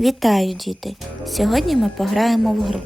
Вітаю, діти! Сьогодні ми пограємо в гру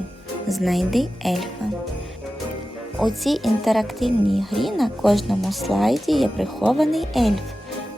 Знайди ельфа. У цій інтерактивній грі на кожному слайді є прихований ельф.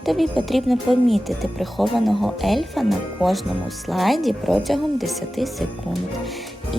Тобі потрібно помітити прихованого ельфа на кожному слайді протягом 10 секунд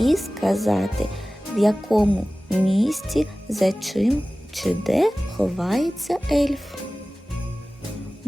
і сказати, в якому місці, за чим чи де ховається ельф.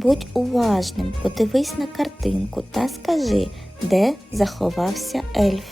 Будь уважним, подивись на картинку та скажи, де заховався ельф.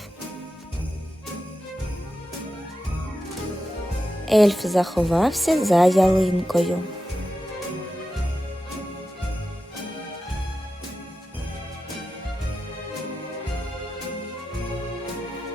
Ельф заховався за ялинкою.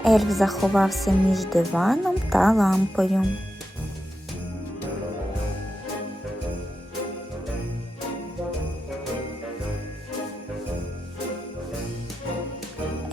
Ельф заховався між диваном та лампою.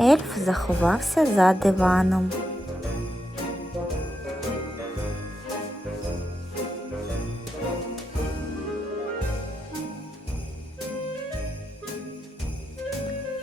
Ельф заховався за диваном.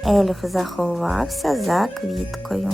Ельф заховався за квіткою.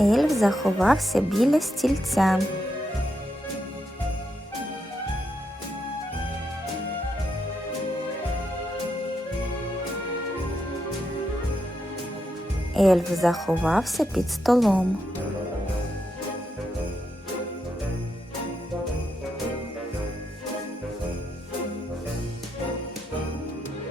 Ельф заховався біля стільця. Ельф заховався під столом.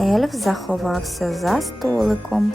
Ельф заховався за столиком.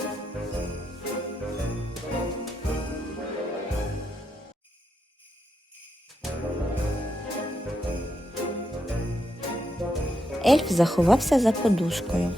Ельф заховався за подушкою.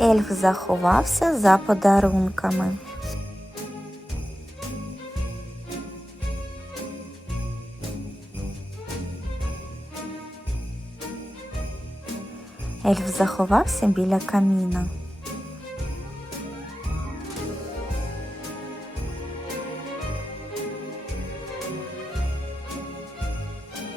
Ельф заховався за подарунками. Ельф заховався біля каміна.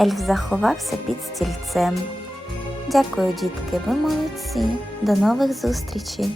Ельф заховався під стільцем. Дякую, дітки, ви молодці. До нових зустрічей!